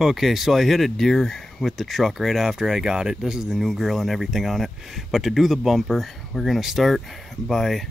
Okay, so I hit a deer with the truck right after I got it. This is the new grill and everything on it. But to do the bumper, we're gonna start by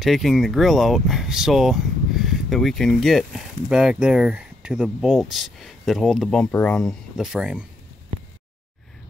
taking the grill out so that we can get back there to the bolts that hold the bumper on the frame.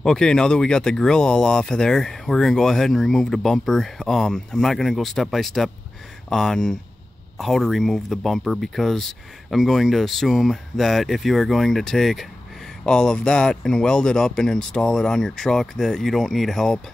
Okay, now that we got the grill all off of there, we're gonna go ahead and remove the bumper. Um, I'm not gonna go step by step on how to remove the bumper because I'm going to assume that if you are going to take all of that and weld it up and install it on your truck that you don't need help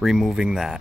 removing that.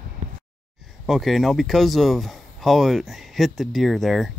Okay, now because of how it hit the deer there,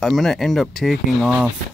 I'm gonna end up taking off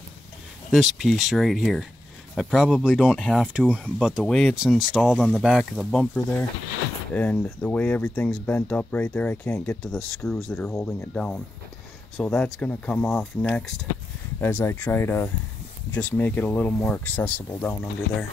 this piece right here. I probably don't have to, but the way it's installed on the back of the bumper there and the way everything's bent up right there, I can't get to the screws that are holding it down. So that's gonna come off next as I try to just make it a little more accessible down under there.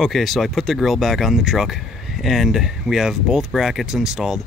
Okay, so I put the grill back on the truck and we have both brackets installed.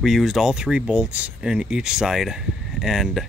We used all three bolts in each side and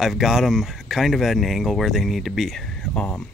I've got them kind of at an angle where they need to be. Um,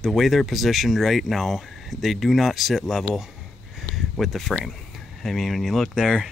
the way they're positioned right now, they do not sit level with the frame. I mean, when you look there,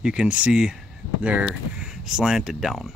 you can see they're slanted down.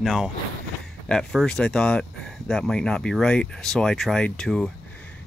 Now, at first I thought that might not be right, so I tried to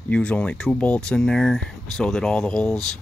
use only two bolts in there so that all the holes,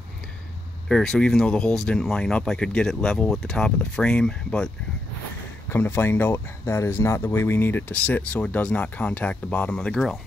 or so even though the holes didn't line up, I could get it level with the top of the frame, but Come to find out that is not the way we need it to sit so it does not contact the bottom of the grill.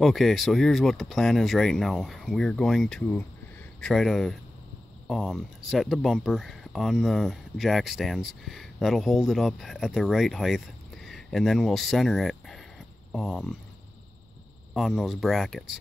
Okay, so here's what the plan is right now. We're going to try to um, set the bumper on the jack stands. That'll hold it up at the right height and then we'll center it um, on those brackets.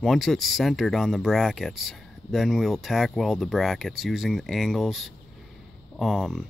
Once it's centered on the brackets, then we'll tack weld the brackets using the angles um,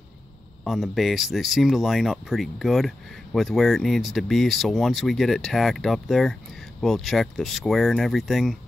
on the base. They seem to line up pretty good with where it needs to be. So once we get it tacked up there, we'll check the square and everything.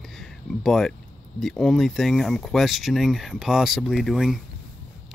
But the only thing I'm questioning possibly doing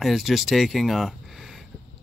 is just taking a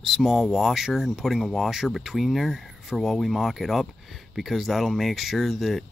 small washer and putting a washer between there for while we mock it up because that'll make sure that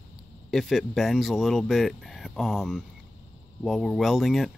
if it bends a little bit um, while we're welding it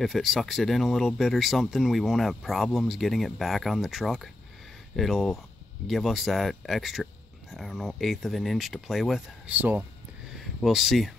if it sucks it in a little bit or something, we won't have problems getting it back on the truck. It'll give us that extra, I don't know, eighth of an inch to play with. So we'll see.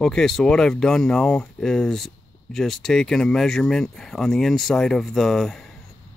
Okay, so what I've done now is just taken a measurement on the inside of the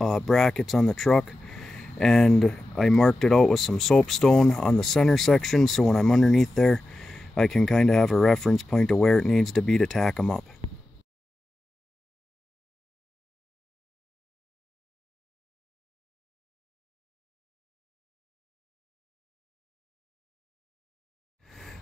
uh, brackets on the truck and I marked it out with some soapstone on the center section so when I'm underneath there I can kind of have a reference point to where it needs to be to tack them up.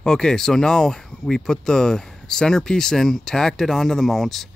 Okay, so now we put the centerpiece in, tacked it onto the mounts.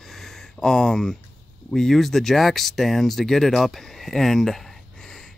Um, we used the jack stands to get it up and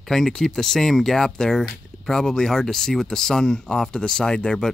kind of keep the same gap there. Probably hard to see with the sun off to the side there, but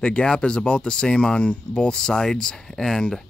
the gap is about the same on both sides and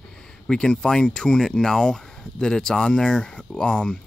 we can fine tune it now that it's on there. Um,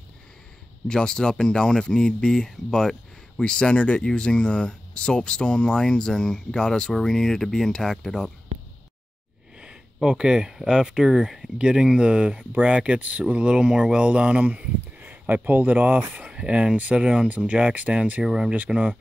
adjust it up and down if need be, but we centered it using the soapstone lines and got us where we needed to be and tacked it up. Okay, after getting the brackets with a little more weld on them, I pulled it off and set it on some jack stands here where I'm just going to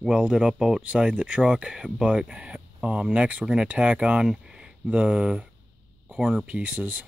weld it up outside the truck. But um, next we're going to tack on the corner pieces.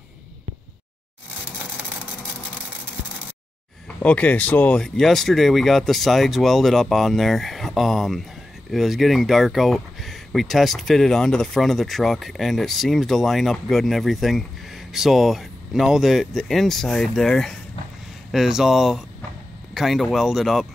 Okay, so yesterday we got the sides welded up on there. Um, it was getting dark out. We test fitted onto the front of the truck and it seems to line up good and everything. So now the, the inside there is all kind of welded up.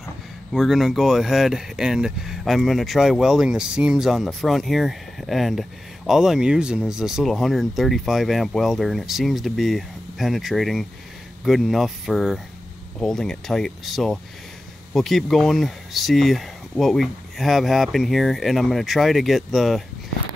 We're gonna go ahead and I'm gonna try welding the seams on the front here and all I'm using is this little 135 amp welder and it seems to be penetrating good enough for holding it tight so we'll keep going see what we have happen here and I'm going to try to get the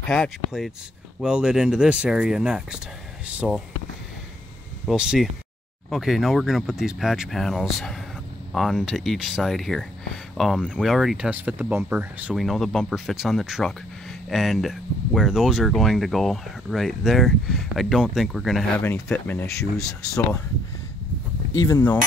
patch plates welded into this area next so we'll see okay now we're going to put these patch panels onto each side here. Um, we already test fit the bumper, so we know the bumper fits on the truck. And where those are going to go right there, I don't think we're gonna have any fitment issues. So even though,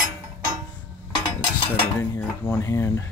set it in here with one hand,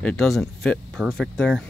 it doesn't fit perfect there.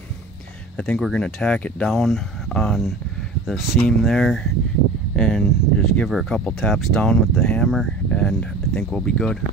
I think we're gonna tack it down on the seam there and just give her a couple taps down with the hammer and I think we'll be good.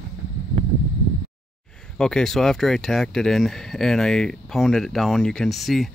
Okay, so after I tacked it in and I pounded it down, you can see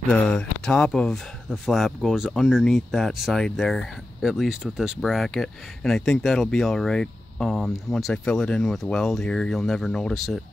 the top of the flap goes underneath that side there, at least with this bracket. And I think that'll be all right. Um, once I fill it in with weld here, you'll never notice it.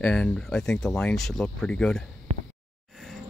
And I think the line should look pretty good.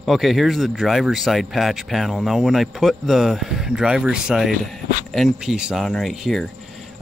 Okay, here's the driver's side patch panel. Now when I put the driver's side end piece on right here,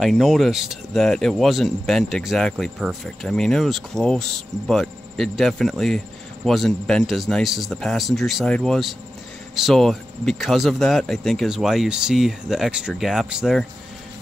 I noticed that it wasn't bent exactly perfect. I mean, it was close, but it definitely wasn't bent as nice as the passenger side was. So because of that, I think is why you see the extra gaps there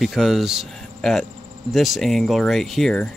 because at this angle right here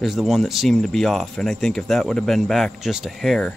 is the one that seemed to be off. And I think if that would have been back just a hair,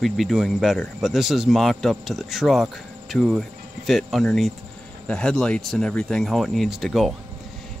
we'd be doing better. But this is mocked up to the truck to fit underneath the headlights and everything how it needs to go.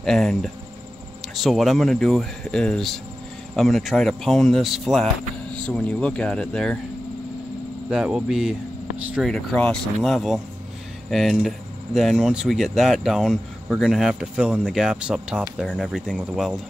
And so what I'm going to do is I'm going to try to pound this flat so when you look at it there that will be straight across and level and then once we get that down we're going to have to fill in the gaps up top there and everything with weld.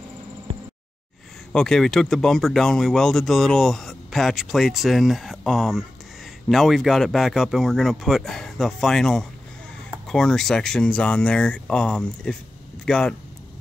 Okay, we took the bumper down, we welded the little patch plates in. Um, now we've got it back up and we're gonna put the final corner sections on there. Um, if you've got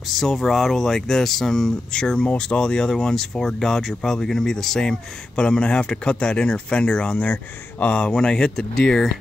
Silverado like this. I'm sure most all the other ones, Ford, Dodge, are probably going to be the same, but I'm going to have to cut that inner fender on there. Uh, when I hit the deer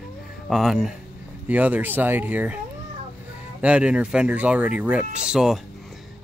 on the other side here, that inner fender's already ripped, so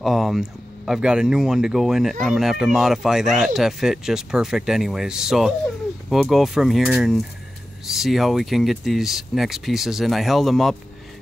um, I've got a new one to go in. I'm going to have to modify that to fit just perfect anyways. So we'll go from here and see how we can get these next pieces in. I held them up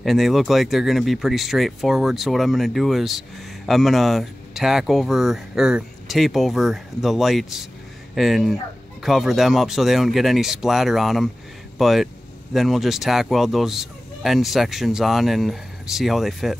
and they look like they're going to be pretty straightforward. So what I'm going to do is I'm going to tack over or tape over the lights and cover them up so they don't get any splatter on them. But then we'll just tack weld those end sections on and see how they fit.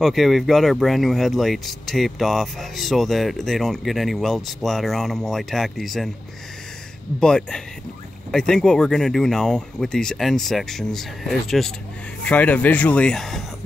Okay, we've got our brand new headlights taped off so that they don't get any weld splatter on them while I tack these in. But I think what we're gonna do now with these end sections is just try to visually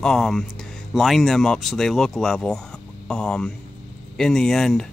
um, line them up so they look level. Um, in the end,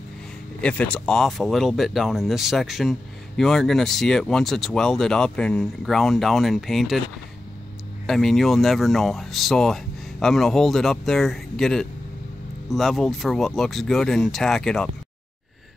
if it's off a little bit down in this section, you aren't gonna see it once it's welded up and ground down and painted. I mean, you'll never know. So I'm gonna hold it up there, get it leveled for what looks good and tack it up.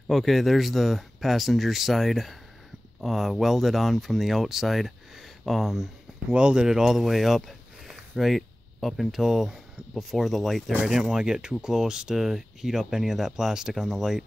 Okay, there's the passenger side uh, welded on from the outside. Um, welded it all the way up, right up until before the light there. I didn't want to get too close to heat up any of that plastic on the light.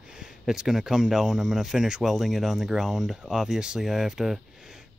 It's going to come down. I'm going to finish welding it on the ground. Obviously, I have to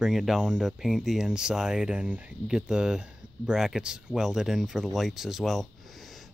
bring it down to paint the inside and get the brackets welded in for the lights as well.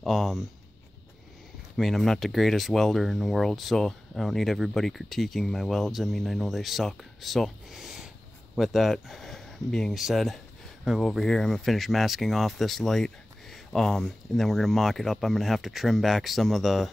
Um, I mean, I'm not the greatest welder in the world, so I don't need everybody critiquing my welds. I mean, I know they suck. So, with that being said, I'm over here. I'm gonna finish masking off this light, um, and then we're gonna mock it up. I'm gonna have to trim back some of the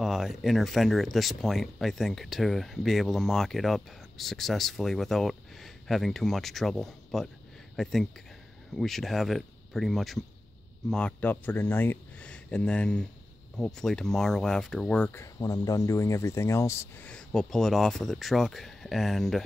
uh, inner fender at this point, I think, to be able to mock it up successfully without having too much trouble. But I think we should have it pretty much mocked up for tonight, and then hopefully tomorrow after work when I'm done doing everything else we'll pull it off of the truck and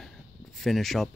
finish up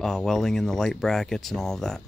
uh, welding in the light brackets and all of that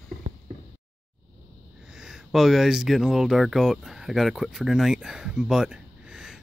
well guys getting a little dark out I gotta quit for tonight but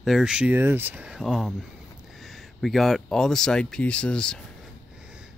there she is um, we got all the side pieces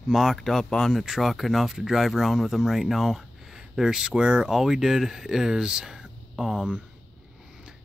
mocked up on the truck enough to drive around with them right now they're square all we did is um,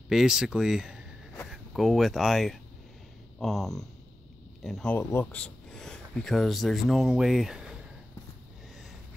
basically go with eye um, and how it looks because there's no way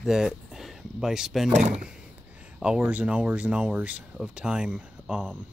that by spending hours and hours and hours of time um,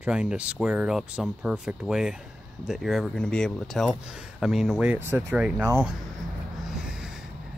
trying to square it up some perfect way that you're ever going to be able to tell. I mean, the way it sits right now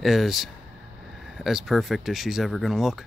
is as perfect as she's ever to look.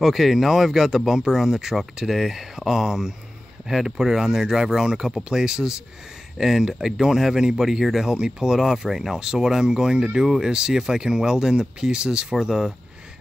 Okay, now I've got the bumper on the truck today. Um, I had to put it on there, drive around a couple places, and I don't have anybody here to help me pull it off right now. So what I'm going to do is see if I can weld in the pieces for the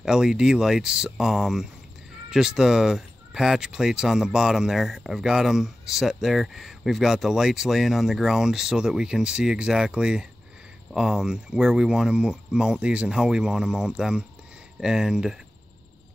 LED lights, um, just the patch plates on the bottom there. I've got them set there. We've got the lights laying on the ground so that we can see exactly um, where we want to mount these and how we want to mount them. And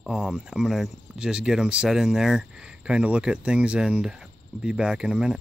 um, I'm to just get them set in there, kind of look at things and be back in a minute.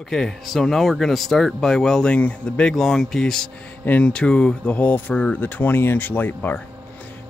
Okay, so now we're to start by welding the big long piece into the hole for the 20 inch light bar.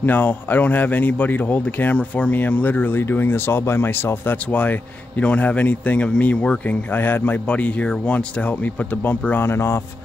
Now, I don't have anybody to hold the camera for me. I'm literally doing this all by myself. That's why you don't have anything of me working. I had my buddy here once to help me put the bumper on and off.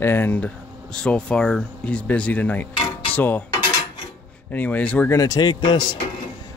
And so far, he's busy tonight. So, anyways, we're to take this.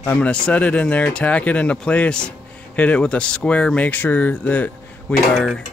I'm to set it in there, tack it into place, hit it with a square. Make sure that we are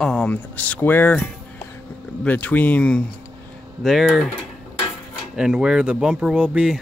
um, square between there and where the bumper will be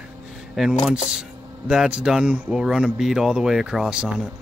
and once that's done we'll run a bead all the way across on it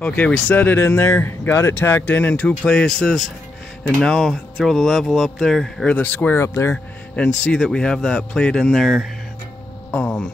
okay we set it in there got it tacked in in two places and now throw the level up there or the square up there and see that we have that plate in there um,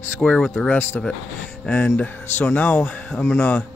square with the rest of it and so now I'm gonna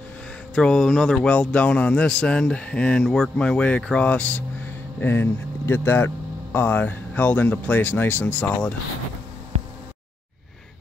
throw another weld down on this end and work my way across and get that uh, held into place nice and solid.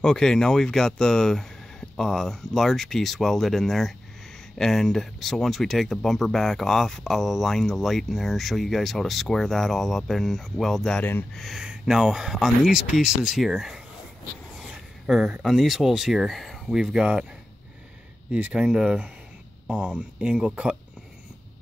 Okay, now we've got the uh, large piece welded in there. And so once we take the bumper back off, I'll align the light in there and show you guys how to square that all up and weld that in. Now, on these pieces here, or on these holes here, we've got these kind of um, angle cut,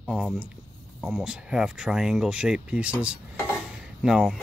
um, almost half triangle shaped pieces. Now,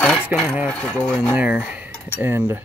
that's gonna have to go in there and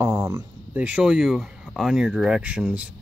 um, they show you on your directions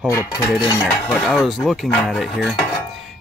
how to put it in there. But I was looking at it here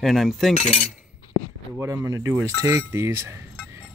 and I'm thinking what I'm gonna do is take these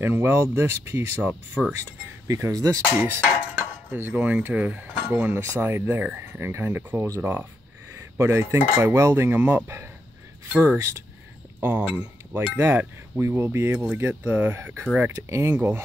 and weld this piece up first because this piece is going to go in the side there and kind of close it off. But I think by welding them up first, um, like that, we will be able to get the correct angle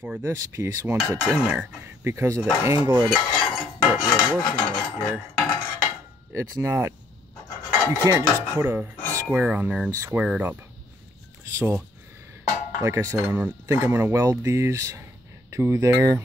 for this piece once it's in there. Because of the angle that, we're working with here, it's not, you can't just put a square on there and square it up. So, like I said, I'm gonna, think I'm gonna weld these to there.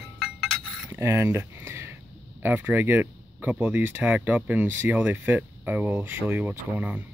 And after I get a couple of these tacked up and see how they fit, I will show you what's going on.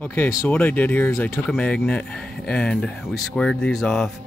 Okay, so what I did here is I took a magnet and we squared these off.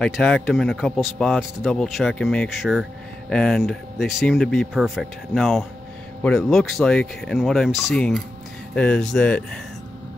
I tacked them in a couple spots to double check and make sure and they seem to be perfect. Now, what it looks like and what I'm seeing is that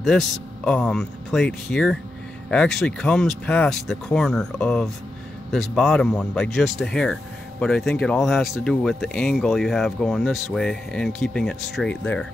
this um, plate here actually comes past the corner of this bottom one by just a hair. But I think it all has to do with the angle you have going this way and keeping it straight there.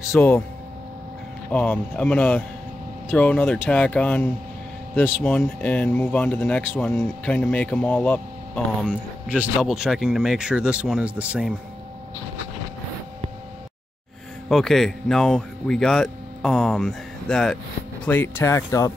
So um, I'm gonna throw another tack on this one and move on to the next one kind of make them all up um, just double checking to make sure this one is the same okay now we got um, that plate tacked up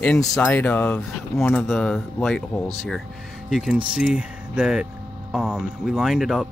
inside of one of the light holes here you can see that um, we lined it up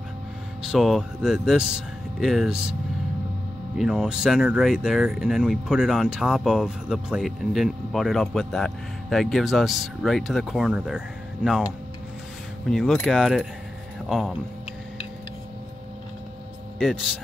so that this is you know, centered right there and then we put it on top of the plate and didn't butt it up with that. That gives us right to the corner there. Now, when you look at it, um, it's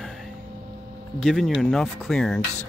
giving you enough clearance.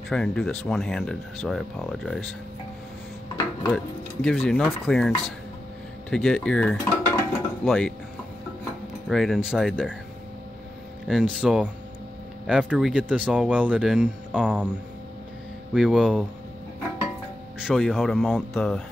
I'm trying to do this one-handed, so I apologize. But gives you enough clearance to get your light right inside there. And so after we get this all welded in um, we will show you how to mount the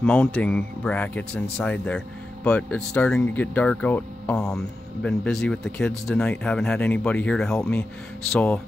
mounting brackets inside there but it's starting to get dark out um, been busy with the kids tonight, haven't had anybody here to help me, so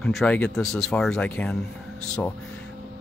gonna try to get this as far as I can. So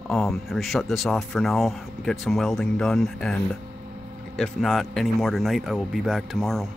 um, I'm gonna shut this off for now, get some welding done, and if not any more tonight, I will be back tomorrow.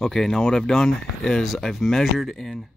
Okay, now what I've done is I've measured in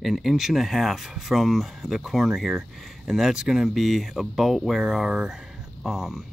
an inch and a half from the corner here, and that's gonna be about where our um,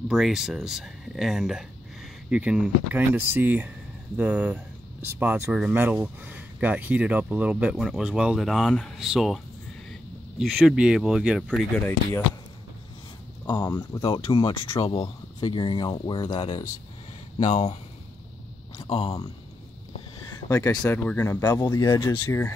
brace is. And you can kind of see the spots where the metal got heated up a little bit when it was welded on so you should be able to get a pretty good idea um, without too much trouble figuring out where that is now um, like I said we're gonna bevel the edges here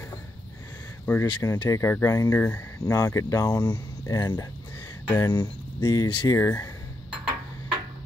we're just gonna take our grinder knock it down and then these here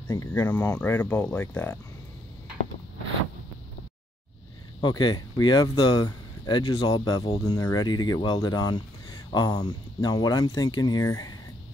think you're gonna mount right about like that. Okay, we have the edges all beveled and they're ready to get welded on. Um, now what I'm thinking here,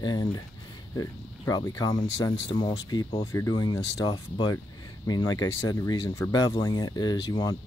and probably common sense to most people if you're doing this stuff, but I mean, like I said, the reason for beveling it is you want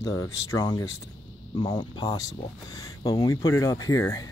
the strongest mount possible. But when we put it up here,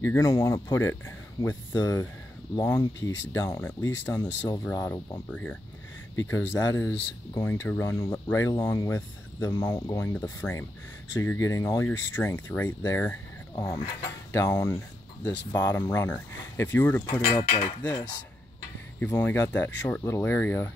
you're gonna wanna put it with the long piece down, at least on the Silverado bumper here, because that is going to run right along with the mount going to the frame. So you're getting all your strength right there um, down this bottom runner. If you were to put it up like this, you've only got that short little area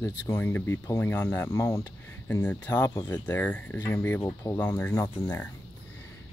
that's going to be pulling on that mount and the top of it there is going to be able to pull down. There's nothing there.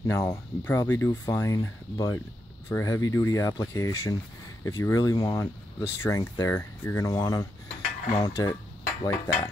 Now, probably do fine, but for a heavy duty application, if you really want the strength there, you're going to want to mount it like that.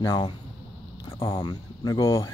Now, um, I'm going to go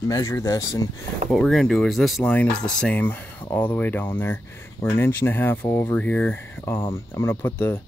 measure this and what we're going to do is this line is the same all the way down there. We're an inch and a half over here. Um, I'm going to put the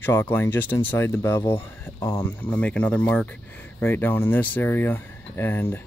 chalk line just inside the bevel. Um, I'm going to make another mark right down in this area and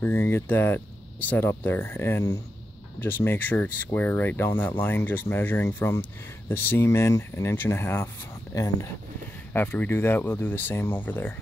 we're going to get that set up there and just make sure it's square right down that line just measuring from the seam in an inch and a half. And after we do that we'll do the same over there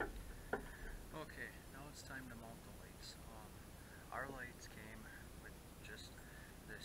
Okay, now it's time to mount the lights. Um, our lights came with just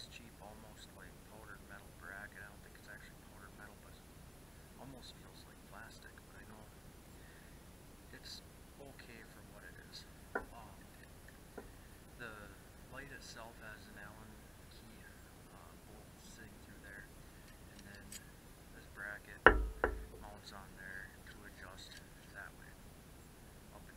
this cheap,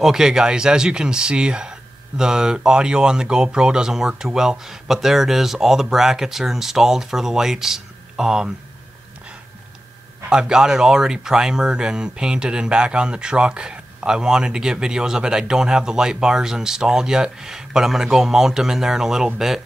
Okay guys, as you can see, the audio on the GoPro doesn't work too well, but there it is. All the brackets are installed for the lights. Um, I've got it already primered and painted and back on the truck. I wanted to get videos of it. I don't have the light bars installed yet, but I'm going to go mount them in there in a little bit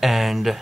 and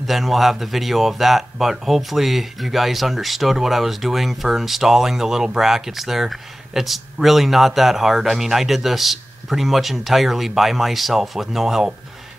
then we'll have the video of that. But hopefully you guys understood what I was doing for installing the little brackets there. It's really not that hard. I mean, I did this pretty much entirely by myself with no help.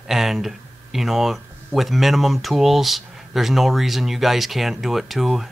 And, you know, with minimum tools, there's no reason you guys can't do it too.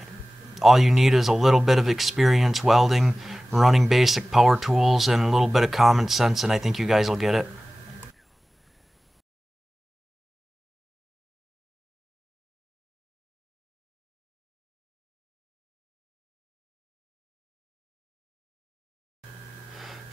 All you need is a little bit of experience welding, running basic power tools, and a little bit of common sense, and I think you guys will get it.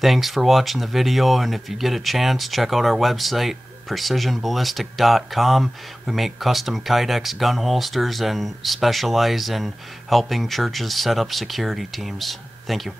Thanks for watching the video, and if you get a chance, check out our website, precisionballistic.com. We make custom Kydex gun holsters and specialize in helping churches set up security teams. Thank you.